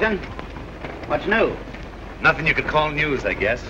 Morgan. What's new? Nothing you could call news, I guess.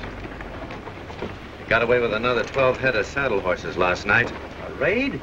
Got away with another 12 head of saddle horses last night. A raid?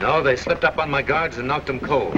No, they slipped up on my guards and knocked them cold.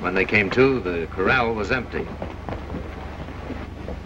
When they came to, the corral was empty.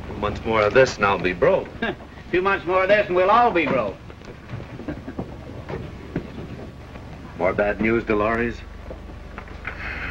Two months more of this and I'll be broke. Two months more of this and we'll all be broke. More bad news, Dolores?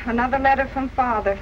Another letter from Father.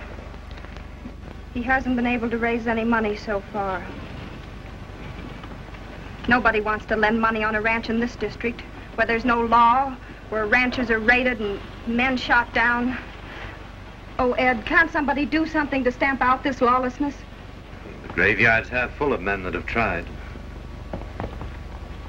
He hasn't been able to raise any money so far. Nobody wants to lend money on a ranch in this district, where there's no law, where ranchers are raided and men shot down. Oh, Ed, can't somebody do something to stamp out this lawlessness? The graveyard's half full of men that have tried.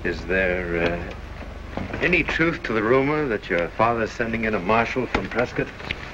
Is there uh, any truth to the rumor that your father's sending in a marshal from Prescott?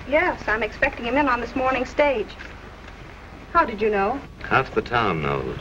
Yes, I'm expecting him in on this morning stage. How did you know? Half the town knows.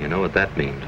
You know what that means.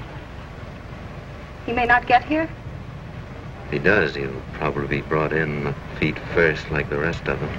He may not get here? If he does, he'll probably be brought in feet first like the rest of them.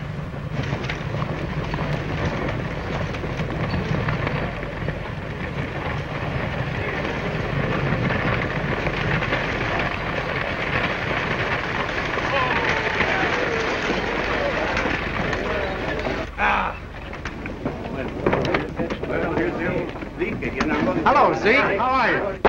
Hello, Zeke. How are you?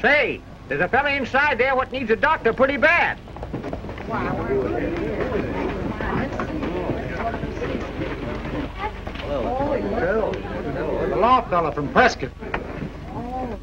Say, there's a fella inside there what needs a doctor pretty bad. The law fella from Prescott.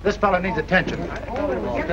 This fella needs attention. Hey,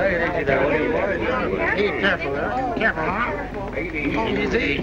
careful there. Careful, huh? Easy.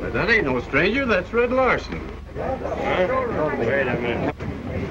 But that ain't no stranger. That's Red Larson. Wait a minute.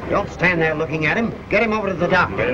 Don't stand there looking at him. Get him over to the doctor.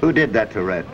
Who did that to Red?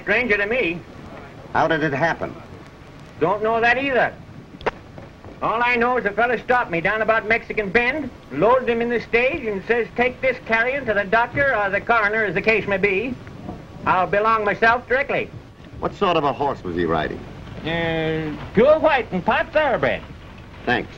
Stranger to me. How did it happen? Don't know that either. All I know is a fella stopped me down about Mexican Bend, loaded him in the stage, and says, take this carrion to the doctor or the coroner, as the case may be. I'll belong myself directly. What sort of a horse was he riding? Uh, pure white and pot thoroughbred. Thanks.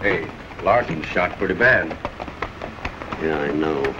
Hey, Larson shot pretty bad. Yeah, I know.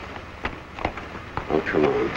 Oh, on.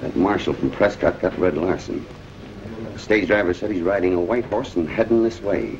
That marshal from Prescott got Red Larson. The stage driver said he's riding a white horse and heading this way.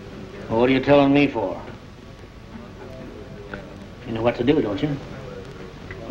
What are you telling me for? You know what to do, don't you?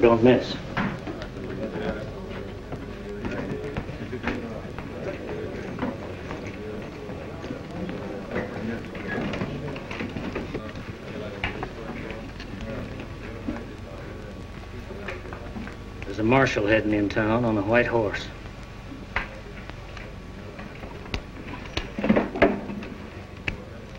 Don't miss. Marshal heading in town on a white horse.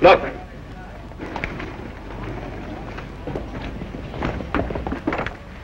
Look.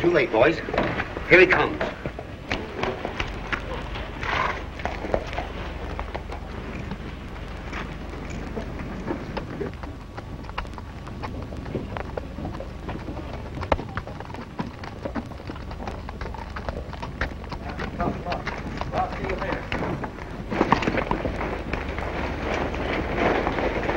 Too late, boys. Here he comes.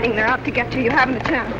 Keep riding. They're out to get you. You haven't a chance.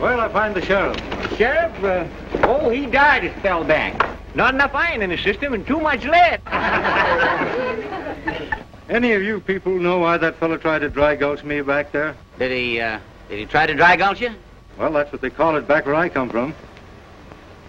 Well, I find the sheriff. Sheriff, uh, oh, he died at Spellbank. Not enough iron in the system and too much lead. Any of you people know why that fellow tried to dry gulch me back there? Did he, uh, did he try to dry gulch you? Well, that's what they call it back where I come from.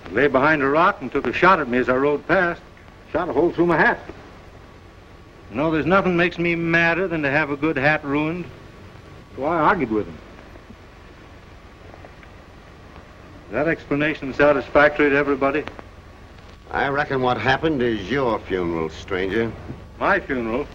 He lay behind a rock and took a shot at me as I rode past. Shot a hole through my hat. No, there's nothing makes me madder than to have a good hat ruined. So I argued with him. Is That explanation satisfactory to everybody? I reckon what happened is your funeral, stranger. My funeral?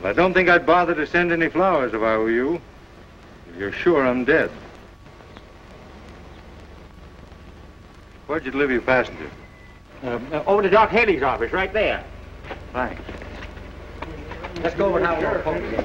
Well, I don't think I'd bother to send any flowers if I were you. You're sure I'm dead. Where'd you deliver your passenger? Uh, uh, over to Doc Haley's office, right there. Thanks. Let's go over and have a little poke again.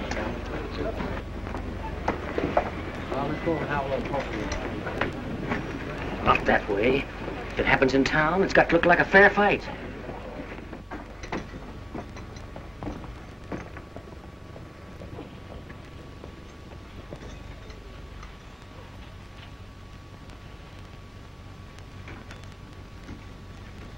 Well, let's go over and have a little poke again. Not that way. If it happens in town, it's got to look like a fair fight.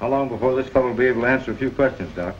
How long before this fellow will answer a few questions, Doc?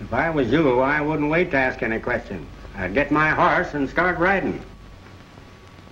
If I was you, I wouldn't wait to ask any questions. I'd get my horse and start riding.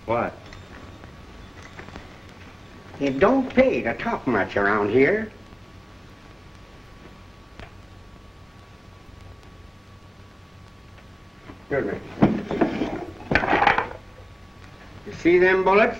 What? It don't pay to talk much around here. Good me. You see them bullets?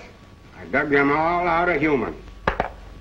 I dug them all out of humans.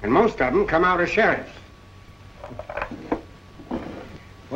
And most of them come out of sheriffs.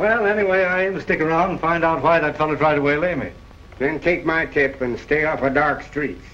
Well, anyway, I aim to stick around and find out why that fellow tried to waylay me. Then take my tip and stay off of dark streets.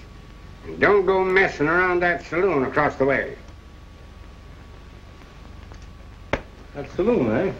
And don't go messing around that saloon across the way. That saloon, eh?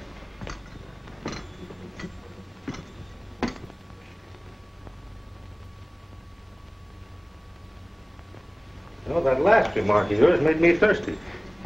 Oh, that last remark of yours made me thirsty.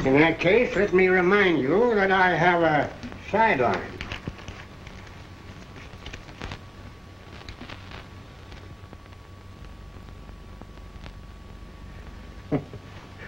In that case, let me remind you that I have a sideline.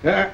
Uh,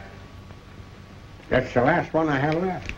that's the last one I have left.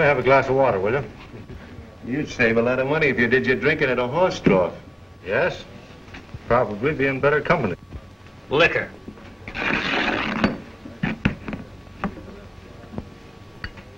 Me have a glass of water, will you? You'd save a lot of money if you did your drinking at a horse trough. Yes. Probably be in better company. Liquor.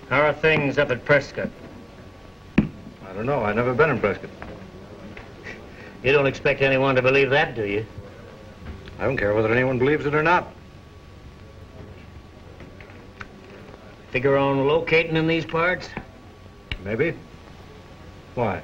How are things up at Prescott? I don't know. I've never been in Prescott. You don't expect anyone to believe that, do you? I don't care whether anyone believes it or not. Figure on locating in these parts? Maybe. Why?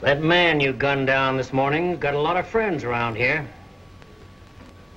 That man you gunned down this morning got a lot of friends around here.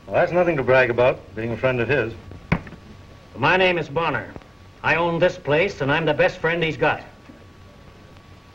Well, that's nothing to brag about, being a friend of his. My name is Bonner. I own this place, and I'm the best friend he's got.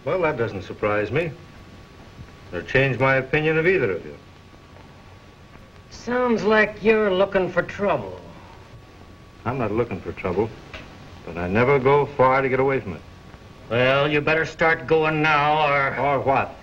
Well, that doesn't surprise me. Or change my opinion of either of you. Sounds like you're looking for trouble. I'm not looking for trouble, but I never go far to get away from it. Well, you better start going now, or... Or what?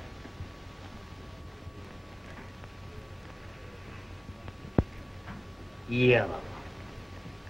Yellow.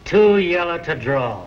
Too yellow to draw.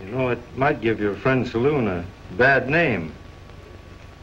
You know, it might give your friend Saloon a bad name.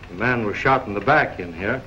The man was shot in the back in here.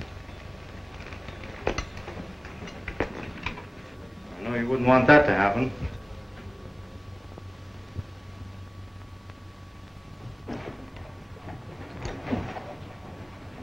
You wouldn't want that to happen.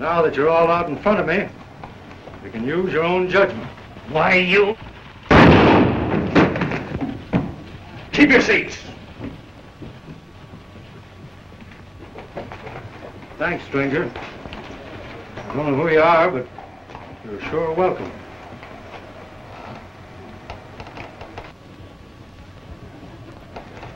Now that you're all out in front of me, you can use your own judgment. Why, you... Keep your seats. Thanks, stranger. I don't know who you are, but you're sure welcome.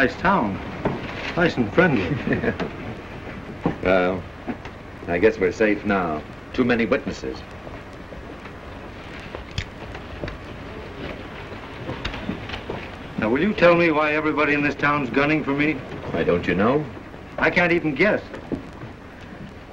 Nice town. Nice and friendly. Well, I guess we're safe now. Too many witnesses. Now, will you tell me why everybody in this town's gunning for me? Why don't you know? I can't even guess.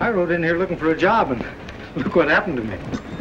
I rode in here looking for a job, and look what happened to me.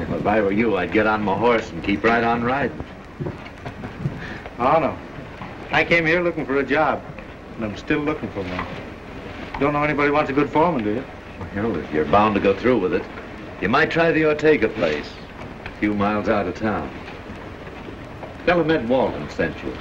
Well, if I were you, I'd get on my horse and keep right on riding. Oh, no. I came here looking for a job, and I'm still looking for one. Don't know anybody wants a good foreman, do you? Well, if you're bound to go through with it, you might try the Ortega place, a few miles out of town. Tell him Ed Walton sent you.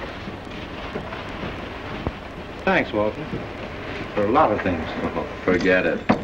Thanks, Walton. For a lot of things. Oh, forget it.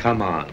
Come on.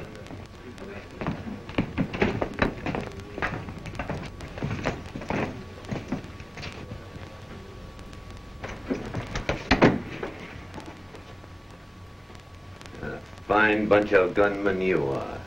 A fine bunch of gunmen you are.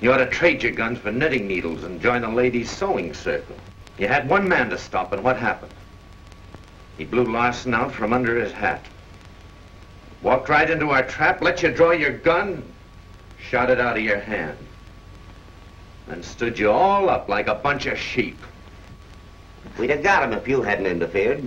You ought to trade your guns for knitting needles and join a ladies' sewing circle. You had one man to stop, and what happened? He blew Larson out from under his hat. Walked right into our trap, let you draw your gun, shot it out of your hand. and stood you all up like a bunch of sheep. We'd have got him if you hadn't interfered.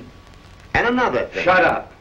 And another thing. Shut up.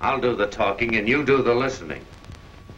I'll do the talking and you do the listening.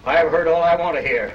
I've heard all I want to hear.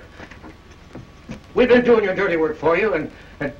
We've been doing your dirty work for you, and, and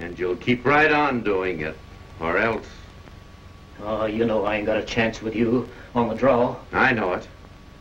And you'll keep right on doing it, or else. Oh, you know I ain't got a chance with you on the draw. I know it.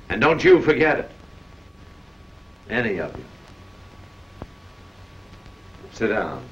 And don't you forget it. Any of you. Sit down.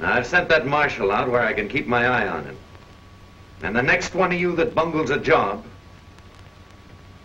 Now, I've sent that marshal out where I can keep my eye on him. And the next one of you that bungles a job,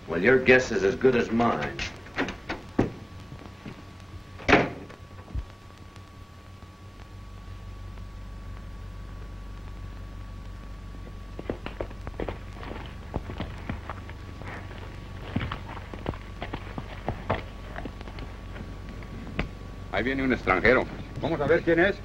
well, your guess is as good as mine. Viene un extranjero. Vamos a ver quién es.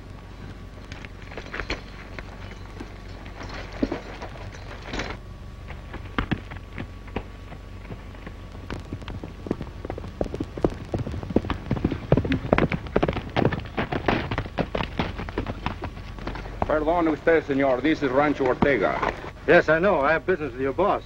Perdón usted, señor. This is Rancho Ortega. Yes, I know. I have business with your boss.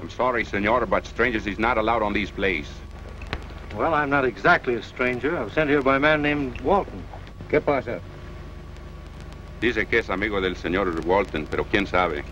I'm sorry, senor, but strangers is not allowed on this place. Well, I'm not exactly a stranger. I was sent here by a man named Walton. ¿Qué pasa? Dice que es amigo del señor Walton, pero quién sabe.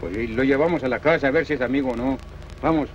Pues lo llevamos a la casa a ver si es amigo o no. Vamos.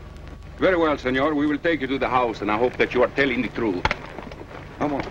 Very well, senor. We will take you to the house, and I hope that you are telling the truth. Vamos.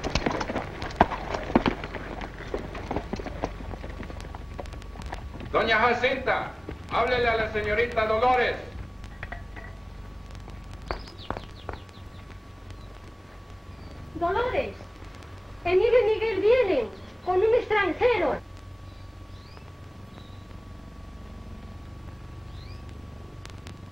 Doña Jacinta, háblele a la señorita. Dolores,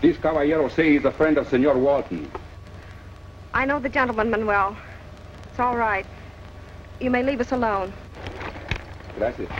This caballero say he's a friend of Senor Walton. I know the gentleman, Manuel. It's all right. You may leave us alone. Gracias.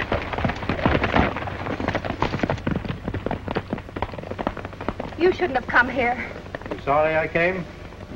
You shouldn't have come here. You sorry I came?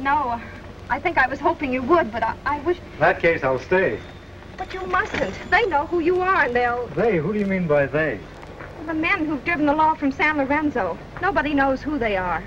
No, I think I was hoping you would, but I, I wish... In that case, I'll stay. But you mustn't. They know who you are, and they'll... They? Who do you mean by they? The men who've driven the law from San Lorenzo. Nobody knows who they are.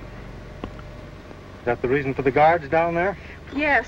Is that the reason for the guards down there? Yes.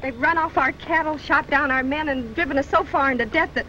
They've run off our cattle, shot down our men, and driven us so far into debt that...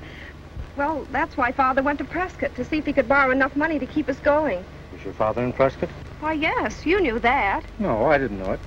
Well, that's why Father went to Prescott, to see if he could borrow enough money to keep us going. Was your father in Prescott? Why, yes, you knew that. No, I didn't know it.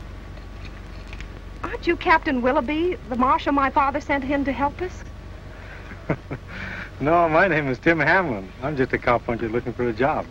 Aren't you Captain Willoughby, the marshal my father sent in to help us? No, my name is Tim Hamlin. I'm just a cowpuncher looking for a job.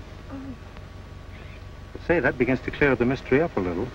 But say, that begins to clear the mystery up a little.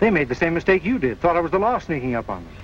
They made the same mistake you did. Thought I was the law sneaking up on them.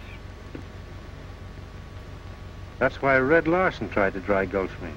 That's why Red Larson tried to dry gulch me.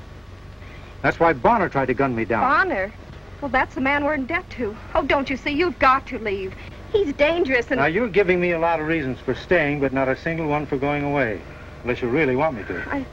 That's why Bonner tried to gun me down. Bonner? Well, that's the man we're in debt to. Oh, don't you see? You've got to leave. He's dangerous and... Now, you're giving me a lot of reasons for staying, but not a single one for going away. Unless you really want me to. I,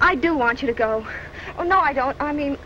I do want you to go. Oh, no, I don't. I mean,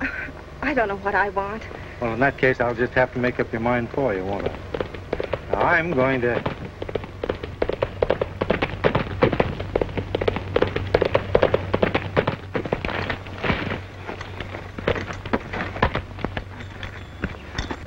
I don't know what I want. Well, in that case, I'll just have to make up your mind for you, won't I? Now, I'm going to...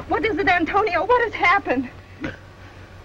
What is it, Antonio? What has happened?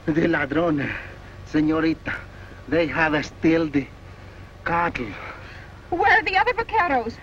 The ladrón, señorita. They have steal the cattle. Where are the other vaqueros?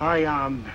I am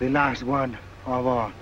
the last one of all.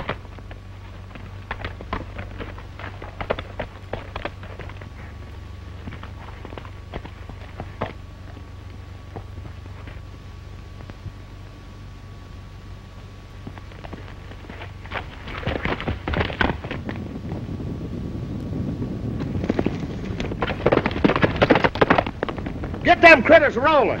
Get them critters rolling.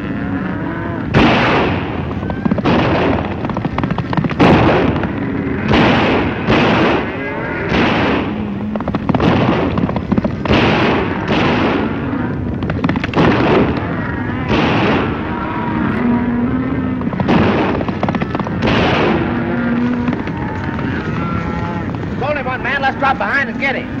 There's only one man. Let's drop behind and get him.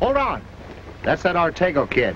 Hold on. That's that Ortega kid.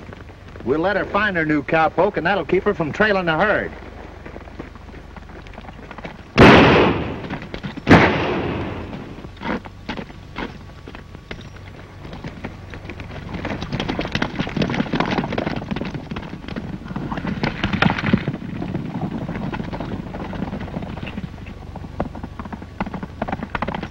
We'll let her find her new cowpoke, and that'll keep her from trailing the herd.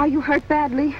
Are you hurt badly?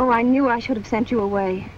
Oh, I knew I should have sent you away.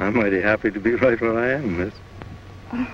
I'm mighty happy to be right where I am, miss. Oh.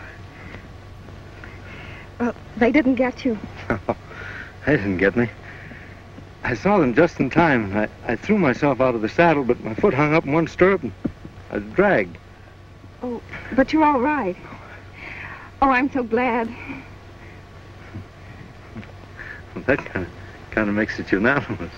Well, they didn't get you. they didn't get me. I saw them just in time. I, I threw myself out of the saddle, but my foot hung up in one stirrup and I was dragged. Oh, but you're all right. Oh, I'm so glad. That kind of, kind of makes it unanimous.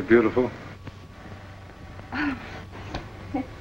Very beautiful.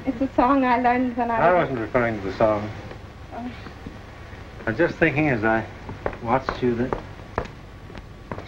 It's a song I learned when I I wasn't referring to the song. Oh. I was just thinking as I watched you that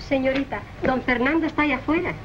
Señorita, don Fernando está allá afuera.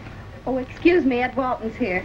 Oh, excuse me, Ed Walton's here.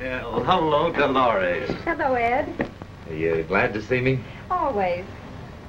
Well, hello, Dolores. Hello, Ed. Are you glad to see me? Always.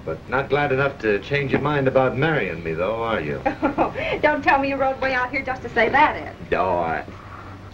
But not glad enough to change your mind about marrying me, though, are you? Don't tell me you rode way out here just to say that, Ed. No, I...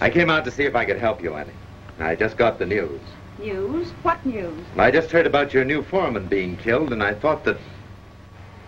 I came out to see if I could help you, Annie. I just got the news. News? What news? I just heard about your new foreman being killed, and I thought that...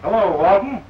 Hello, Walton.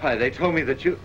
Why, they told me that you...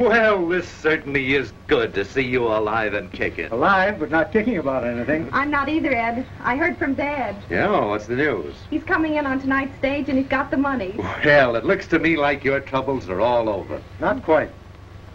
Well, this certainly is good to see you alive and kicking. Alive, but not kicking about anything. I'm not either, Ed. I heard from Dad. Yeah, well, what's the news? He's coming in on tonight's stage and he's got the money. Well, it looks to me like your troubles are all over. Not quite.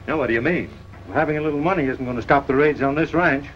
Now, what do you mean? Having a little money isn't going to stop the raids on this ranch,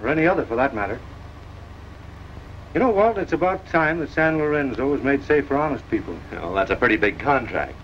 or any other for that matter. You know, Walt, it's about time that San Lorenzo was made safe for honest people. Well, that's a pretty big contract.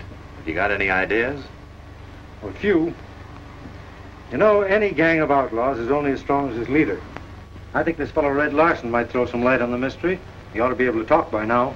You got any ideas? A few. You know, any gang of outlaws is only as strong as its leader. I think this fellow Red Larson might throw some light on the mystery. He ought to be able to talk by now.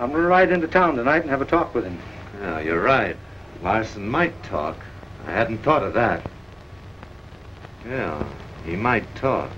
I'm going to ride into town tonight and have a talk with him. Yeah, you're right. Larson might talk. I hadn't thought of that. Yeah, he might talk.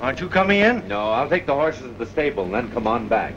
Aren't you coming in? No, I'll take the horses to the stable and then come on back.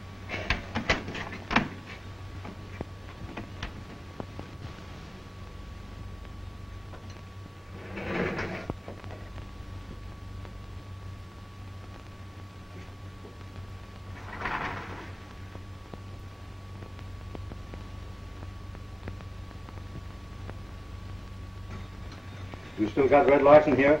Still got Red Larson here?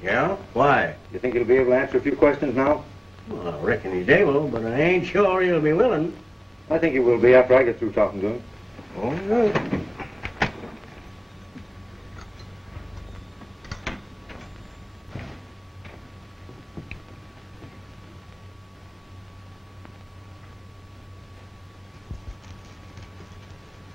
Yeah? Why? You think he'll be able to answer a few questions now? Well, I reckon he's able, but I ain't sure he'll be willing. I think he will be after I get through talking to him. Oh, All right.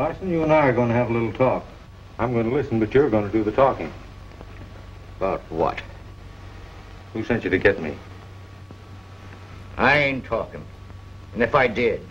Larson, you and I are going to have a little talk. I'm going to listen, but you're going to do the talking. About what? Who sent you to get me? I ain't talking. And if I did,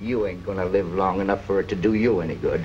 you ain't gonna live long enough for it to do you any good.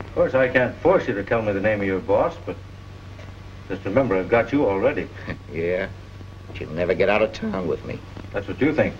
Of course, I can't force you to tell me the name of your boss, but just remember, I've got you already. yeah? You'll never get out of town with me. That's what you think.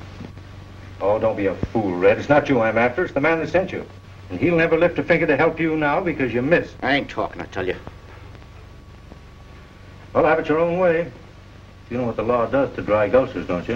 Oh, don't be a fool, Red. It's not you I'm after. It's the man that sent you. And he'll never lift a finger to help you now because you missed. I ain't talking, I tell you. Well, have it your own way. You know what the law does to dry gulchers, don't you?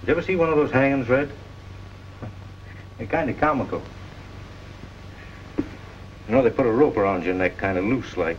Did you ever see one of those hangings, Red? They're kind of comical. You know, they put a rope around your neck, kind of loose like.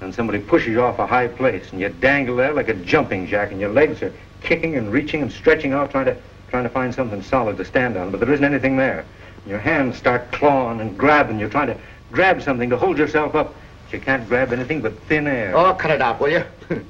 And somebody pushes you off a high place, and you dangle there like a jumping jack, and your legs are kicking and reaching and stretching out, trying to trying to find something solid to stand on, but there isn't anything there. And your hands start clawing and grabbing. You're trying to grab something to hold yourself up. But you can't grab anything but thin air. Oh, cut it out, will you?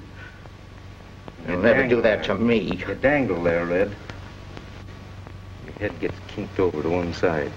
You'll never do that to me. You dangle there, Red. Your head gets kinked over to one side.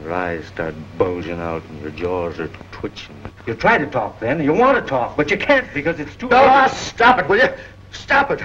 Your eyes start bulging out and your jaws are twitching. You try to talk then, and you want to talk, but you can't because it's too... Oh, stop it, will you? Stop it.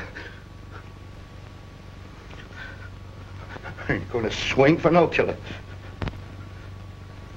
I ain't gonna swing for no killer.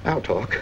I'll talk.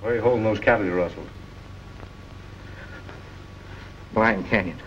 Where are you holding those cattle you rustled? Blind Canyon.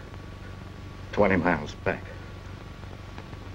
20 miles back.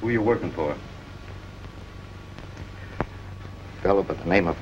Who are you working for? Fellow by the name of...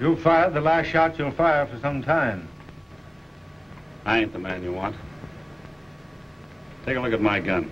You fired the last shot you'll fire for some time. I ain't the man you want. Take a look at my gun.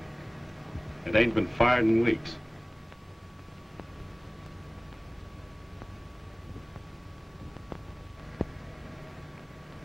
It ain't been fired in weeks.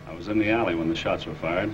I was in the alley when the shots were fired.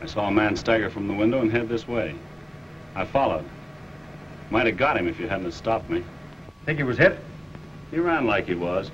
I saw a man stagger from the window and head this way. I followed. Might have got him if you hadn't stopped me. Think he was hit? He ran like he was.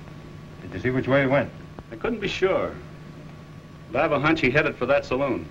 Did you see which way he went? I couldn't be sure. But I have a hunch he headed for that saloon.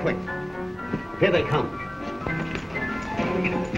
Quick. Here they come.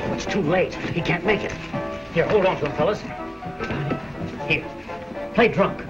Oh, it's too late. He can't make it. Here, hold on to him, fellas. Here. Play drunk.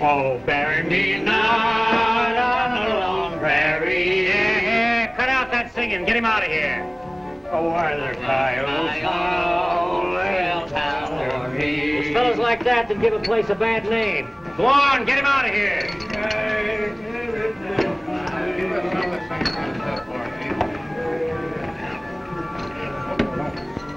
Oh, bury me not on the lone prairie. Yeah, yeah. Cut out that singing. Get him out of here. Oh, why there It's fellas like that that give a place a bad name. Go on, get him out of here.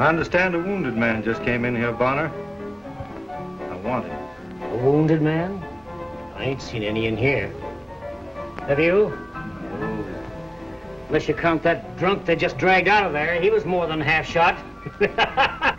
I understand a wounded man just came in here, Bonner. I want him. A wounded man? I ain't seen any in here. Have you? Unless you count that drunk they just dragged out of there. He was more than half shot.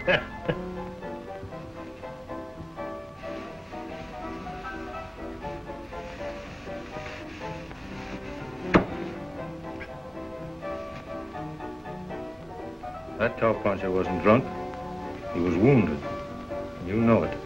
That cowpuncher wasn't drunk. He was wounded. You know it.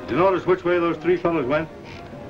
Did you notice which way those three fellows went?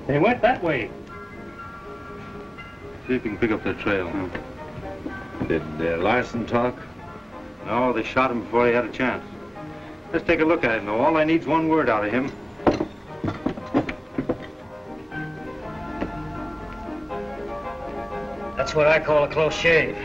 They went that way. See if you can pick up their trail. Did uh, Larson talk? No, they shot him before he had a chance. Let's take a look at him, though. All I need's one word out of him. What I call a close shave.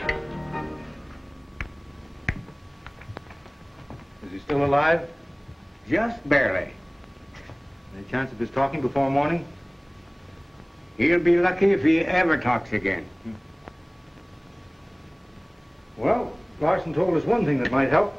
Is he still alive? Just barely. Any chance of his talking before morning? He'll be lucky if he ever talks again. Well, Larson told us one thing that might help.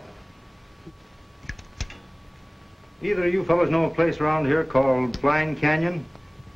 Either of you fellows know a place around here called Blind Canyon?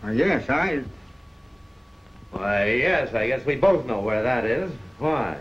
Uh, yes, I... Why, yes, I guess we both know where that is. Why?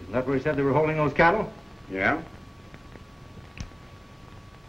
Isn't that where he said they were holding those cattle? Yeah?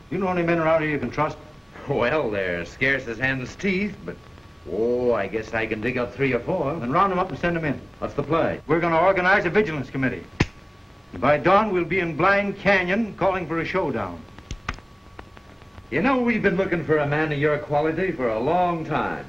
You know any men around here you can trust? Well, they're scarce as hen's teeth, but... Oh, I guess I can dig up three or four. Then round them up and send them in. What's the play? We're going to organize a vigilance committee. And by dawn, we'll be in Blind Canyon calling for a showdown. You know, we've been looking for a man of your quality for a long time.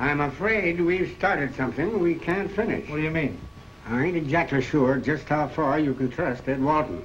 I'm afraid we've started something we can't finish. What do you mean? I ain't exactly sure just how far you can trust Ed Walton.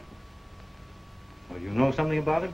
Well, you know something about him?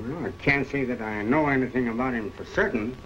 Well, I can't say that I know anything about him for certain,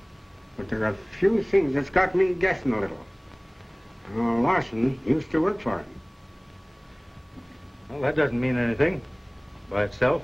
but there are a few things that's got me guessing a little. Uh, Larson used to work for him. Well, that doesn't mean anything by itself.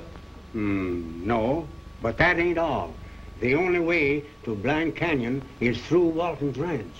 Hmm, no, but that ain't all. The only way to Blind Canyon is through Walton's ranch.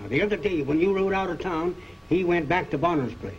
Now, the other day, when you rode out of town, he went back to Bonner's place.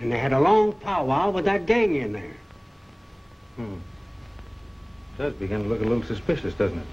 And they had a long powwow with that gang in there. Hmm. Does begin to look a little suspicious, doesn't it?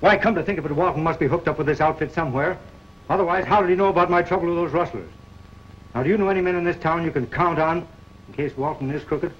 Why, come to think of it, Walton must be hooked up with this outfit somewhere. Otherwise, how did he know about my trouble with those rustlers? Now, do you know any men in this town you can count on in case Walton is crooked?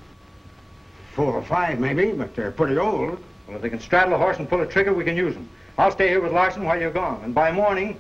Four or five, maybe, but they're pretty old. Well, if they can straddle a horse and pull a trigger, we can use them. I'll stay here with Larson while you're gone. And by morning,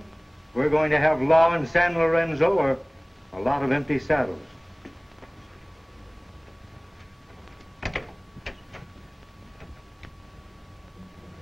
we're going to have law in San Lorenzo or a lot of empty saddles.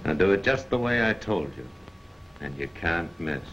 Now do it just the way I told you, and you can't miss.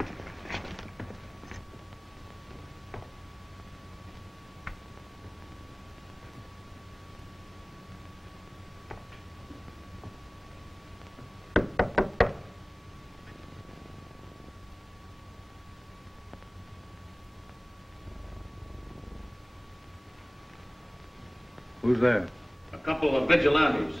Who's there? A couple of vigilantes.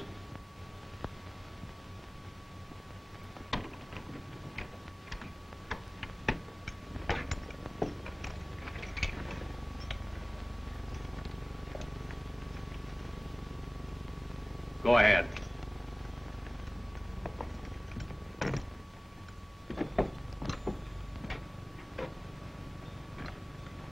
Go ahead.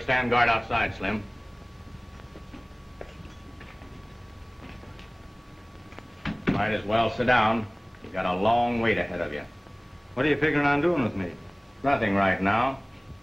Better stand guard outside, Slim. Might as well sit down. You've got a long wait ahead of you. What are you figuring on doing with me? Nothing right now,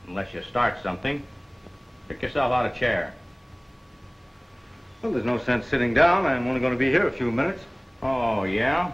unless you start something. Pick yourself out a chair. Well, there's no sense sitting down. I'm only going to be here a few minutes. Oh, yeah?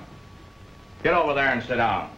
Get over there and sit down.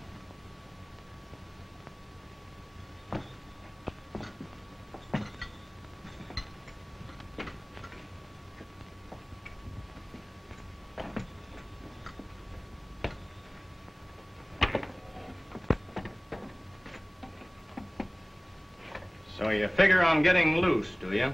So you figure on getting loose, do you?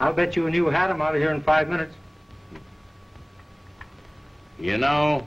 I'll bet you a new hat I'm out of here in five minutes. You know,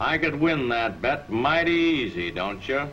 I could win that bet mighty easy, don't you?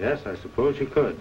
Yes, I suppose you could.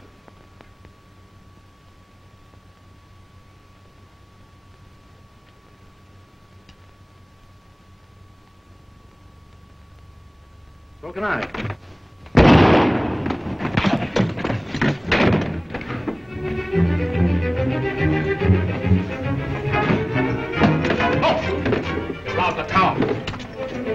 So can I.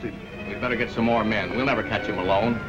know. I lost. We better get some more men. We'll never catch him alone.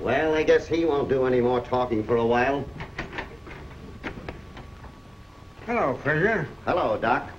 Well, I guess he won't do any more talking for a while. Hello, Fraser. Hello, Doc.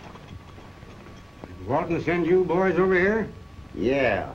Did Walton send you boys over here? Yeah.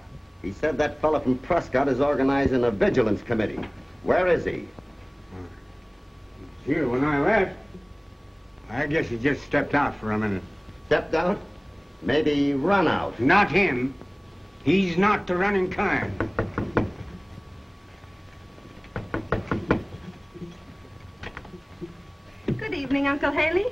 He said that fella from Prescott is organizing a vigilance committee. Where is he? Here when I left. I guess he just stepped out for a minute. Stepped out? Maybe run out. Not him. He's not the running kind. Good evening, Uncle Haley.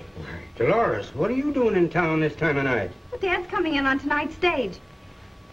Dolores, what are you doing in town this time of night? Dad's coming in on tonight's stage.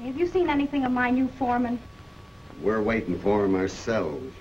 Have you seen anything of my new foreman? We're waiting for him ourselves.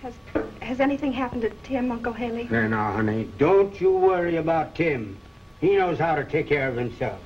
Has has anything happened to Tim, Uncle Haley? There now, honey. Don't you worry about Tim. He knows how to take care of himself.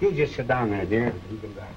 You just sit down there, dear. You can back.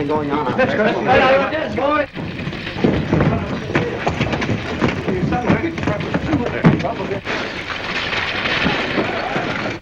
Something going on out there.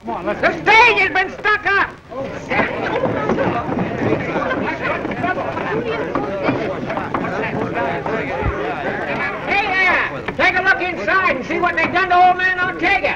Come on, let's... The stage has been stuck up! Hey there! Take a look inside and see what they've done to old man Ortega.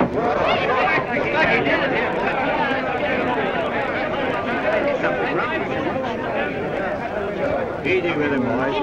Easy with him, boys.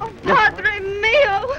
Oh, Padre mio!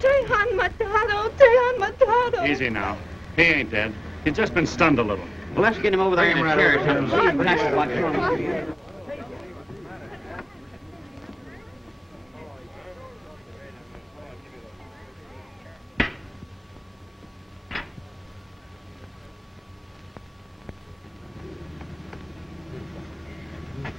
Tejan matado, tejan matado. Easy now. He ain't dead. He's just been stunned a little. Well, let's get him over there in the chair or something. See if that's what's wrong.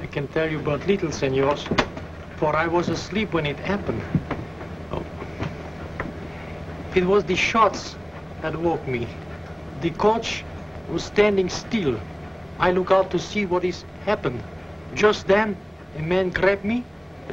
I can tell you but little, senors, for I was asleep when it happened. Oh. It was the shots that woke me. The coach was standing still. I look out to see what is happened. Just then, a man grabbed me.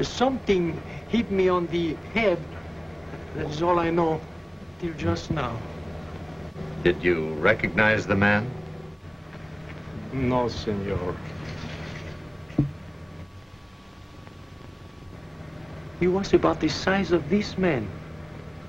Something hit me on the head. That is all I know till just now. Did you recognize the man? No, senor. He was about the size of this man,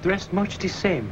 dressed much the same,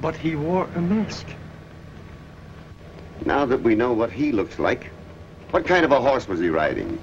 but he wore a mask. Now that we know what he looks like, what kind of a horse was he riding?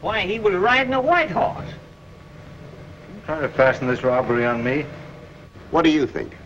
Why, he was riding a white horse. Trying to fasten this robbery on me. What do you think?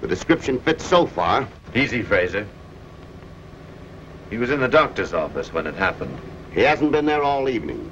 The description fits so far. Easy, Fraser. He was in the doctor's office when it happened. He hasn't been there all evening.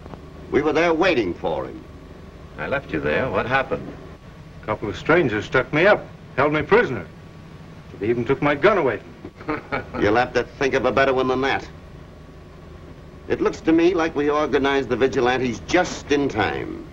We were there waiting for him. I left you there. What happened? A couple of strangers stuck me up, held me prisoner. They even took my gun away from me. You'll have to think of a better one than that. It looks to me like we organized the vigilantes just in time.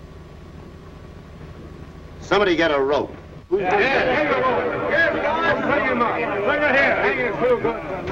Somebody get a rope.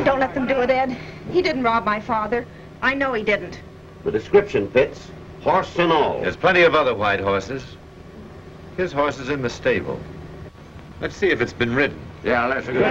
Don't let them do it, Ed. He didn't rob my father. I know he didn't. The description fits, horse and all. There's plenty of other white horses. His horse is in the stable. Let's see if it's been ridden. Yeah, let's go. More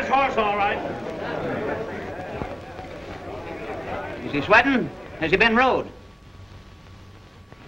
proof. That's his horse, all right. Is he sweating? Has he been rode?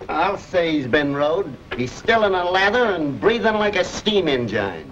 I'll say he's been rode. He's still in a lather and breathing like a steam engine.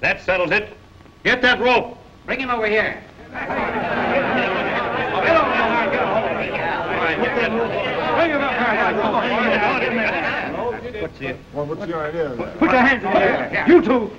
That settles it. Get that rope. Bring him over here. What's what's your idea? Put your hands in the air. You two.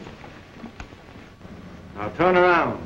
Now turn around.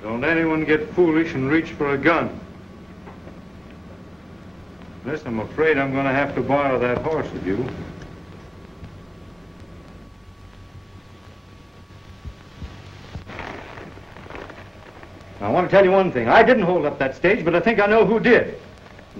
Don't anyone get foolish and reach for a gun. Unless I'm afraid I'm going to have to borrow that horse of you. I want to tell you one thing. I didn't hold up that stage, but I think I know who did.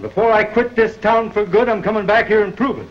Before I quit this town for good, I'm coming back here and prove it.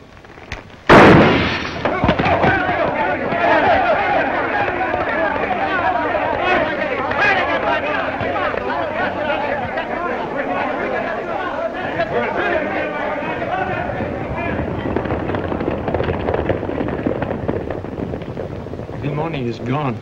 The money is gone,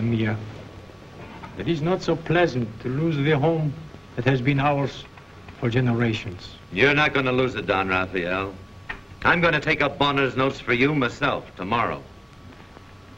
mia. It is not so pleasant to lose the home that has been ours for generations. You're not going to lose it, Don Raphael. I'm going to take up Bonner's notes for you myself tomorrow.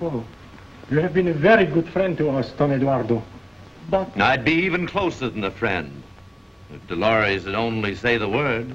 Oh, you have been a very good friend to us, Don Eduardo. But I'd be even closer than a friend. If Dolores would only say the word.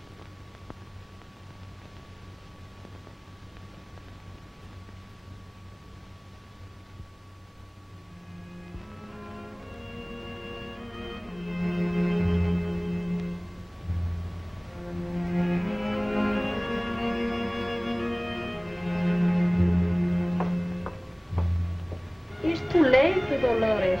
Too late, Dolores.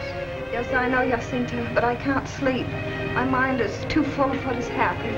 Yes, I know, Jacinta, but I can't sleep. My mind is too full of what has happened.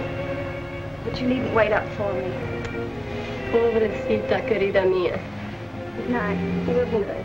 But you needn't wait up for me. Pobrecita, querida mía. Good night. Good night.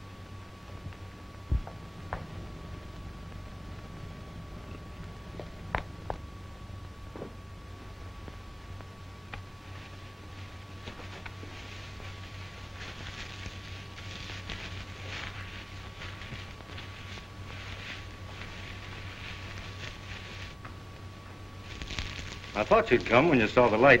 Thought you'd come when you saw the light.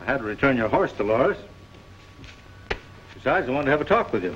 I had to return your horse, Dolores. Besides, I wanted to have a talk with you.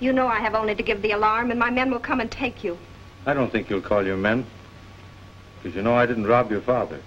You know I have only to give the alarm, and my men will come and take you. I don't think you'll call your men. Because you know I didn't rob your father.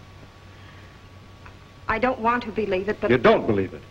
I don't want to believe it, but... You don't believe it.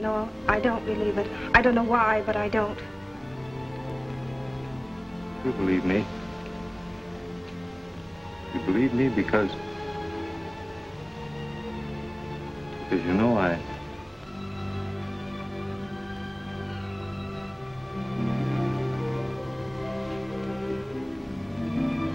No, I don't believe it. I don't know why, but I don't. You believe me. You believe me because... Because you know I...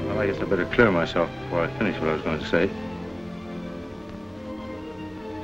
Well, I guess I better clear myself before I finish what I was going to say.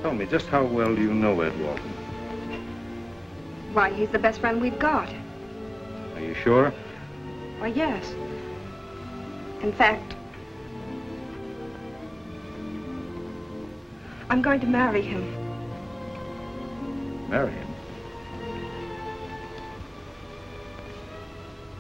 Tell me, just how well do you know Ed Walton? Why, he's the best friend we've got. Are you sure? Why, yes. In fact, I'm going to marry him. Marry him?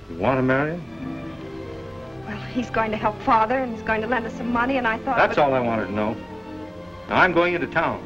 You want to marry him? Well, he's going to help Father, and he's going to lend us some money, and I thought... That's all I wanted to know. Now, I'm going into town.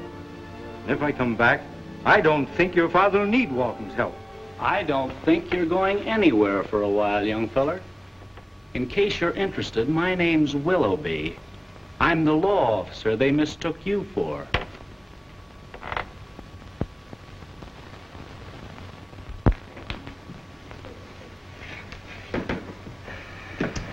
And if I come back, I don't think your father will need Walton's help. I don't think you're going anywhere for a while, young feller. In case you're interested, my name's Willoughby. I'm the law officer they mistook you for.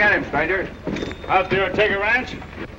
Where'd you get him, stranger? Out there at Taker Ranch?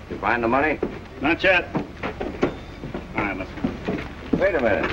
You find the money? Not yet. All right, let's Wait a minute.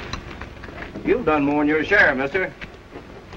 You've done more than your share, mister.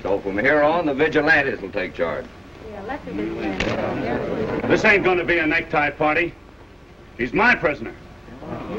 So from here on, the vigilantes will take charge. Yeah, let the vigilantes. Yeah. This ain't gonna be a necktie party. He's my prisoner.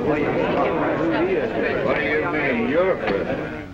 What do you mean, your prisoner?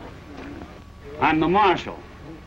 I'm the marshal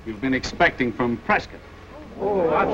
you've been expecting from Prescott. How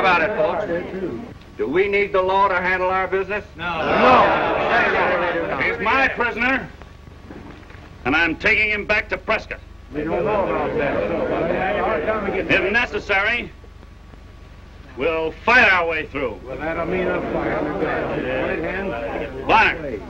about it, folks? Do we need the law to handle our business? No. No. He's my prisoner, and I'm taking him back to Prescott. We don't know about that. If necessary, we'll fight our way through. Well, that'll mean a fight. Right hand. Bonner,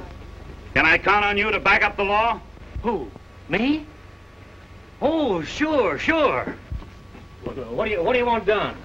can I count on you to back up the law? Who? Me? Oh, sure, sure. What, what do you What do you want done?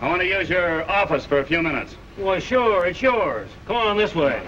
I want to use your office for a few minutes. Why, sure, it's yours. Come on this way.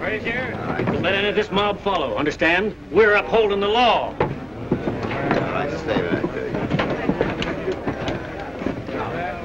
Right here. Don't let any of this mob follow. Understand? We're upholding the law. I stay right, too.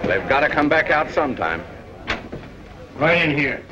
They've got to come back out sometime. Right in here.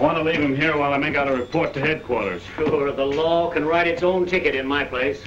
I want to leave him here while I make out a report to headquarters. Sure, the law can write its own ticket in my place.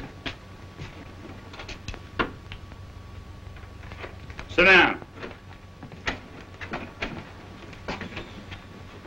Sit down.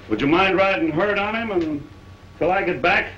Would you mind riding herd on him until I get back?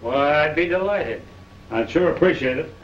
Why, I'd be delighted. I'd sure appreciate it.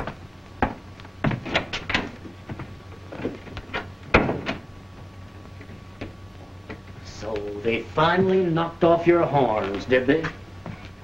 So they finally knocked off your horns, did they?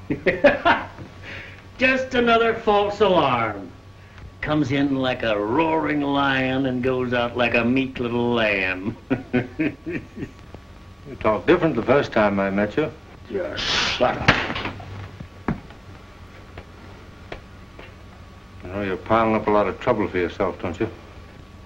Just another false alarm. Comes in like a roaring lion and goes out like a meek little lamb. You talked different the first time I met you. Just shut up. You know, you're piling up a lot of trouble for yourself, don't you?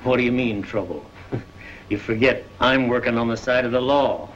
What do you mean, trouble? you forget I'm working on the side of the law.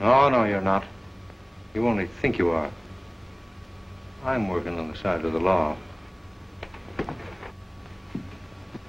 No, no, you're not. You only think you are. I'm working on the side of the law.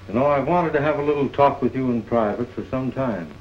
You know, I've wanted to have a little talk with you in private for some time.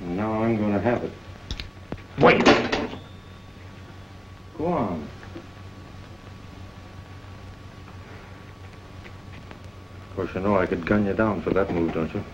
And now I'm going to have it. Wait. Go on. Of course, you know I could gun you down for that move, don't you?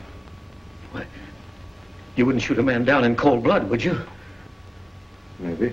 You wouldn't shoot a man down in cold blood, would you? Maybe.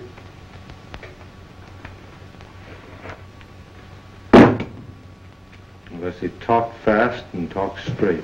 Unless he talk fast and talk straight.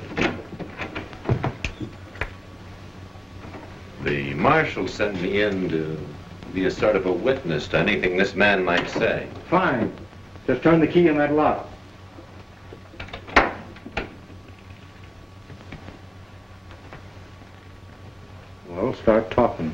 The marshal sent me in to be a sort of a witness to anything this man might say. Fine. Just turn the key in that lock. Well, start talking.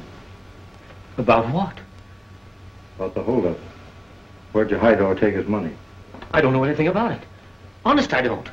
About what? About the holdup. Where'd your hideout take his money? I don't know anything about it. Honest, I don't.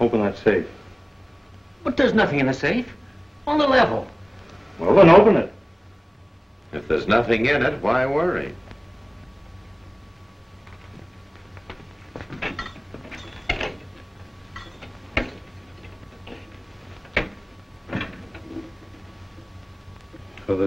Open that safe. But there's nothing in the safe. On the level. Well, then open it. If there's nothing in it, why worry?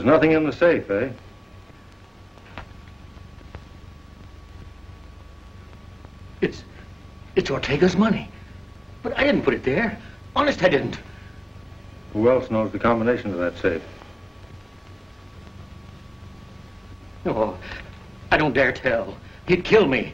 Nothing in the safe, eh? It's, it's Ortega's money. But I didn't put it there. Honest, I didn't. Who else knows the combination to that safe? No, I don't dare tell. He'd kill me.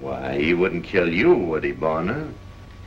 Why, he wouldn't kill you, would he, Bonner?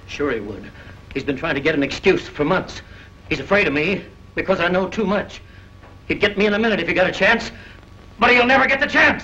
Sure he would. He's been trying to get an excuse for months. He's afraid of me because I know too much. He'd get me in a minute if he got a chance, but he'll never get the chance.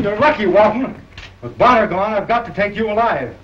You're lucky, Walton. With Bonner gone, I've got to take you alive.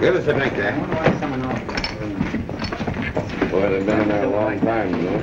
Give us a drink, Jack. Boy, they've been in there a long time, you know.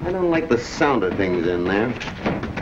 I don't like the sound of things in there.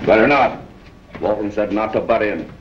Better not. Walton said not to butt in.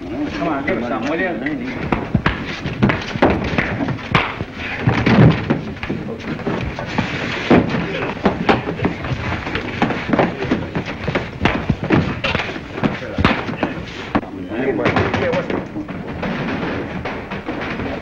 Come on, give us something, will you?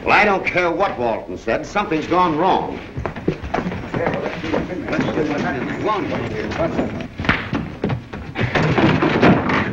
Well, I don't care what Walton said. Something's gone wrong.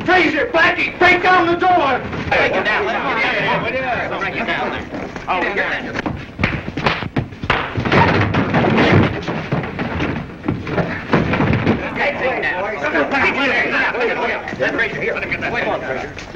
Fraser, Blackie, break down the door! Break it down. Break it down there. Oh, get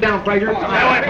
Down, Down, Fraser. Get away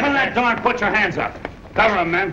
from that door and put your hands up. Cover him, men.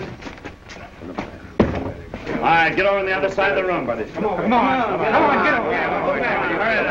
All right, get over on the other side of the room, buddy. Come on, Come on, come on, get over here. Hurry up.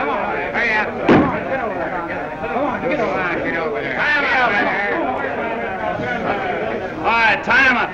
Hurry up. Come on, get over here. Come on, get over here. Get over there. All right, tie him up.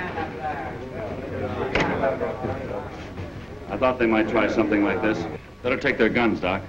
I thought they might try something like this. Better take their guns, Doc.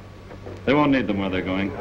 They won't need them where they're going.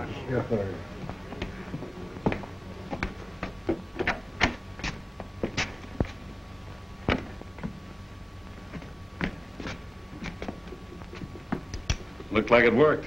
Looked like it worked.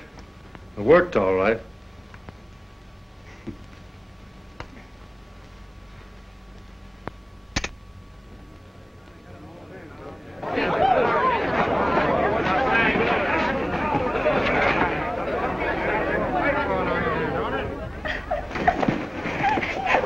It worked all right.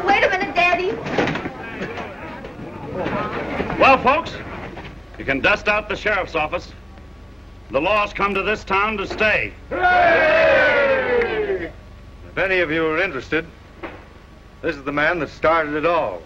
Wait a minute, Daddy. Well, folks, you can dust out the sheriff's office. The law's come to this town to stay. If any of you are interested, this is the man that started it all.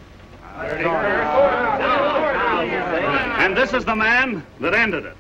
And this is the man that ended it.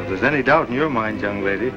If there's any doubt in your mind, young lady,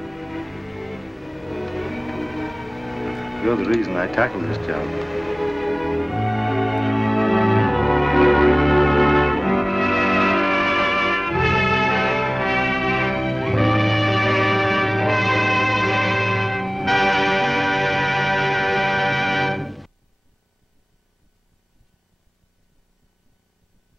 you're the reason I tackled this job.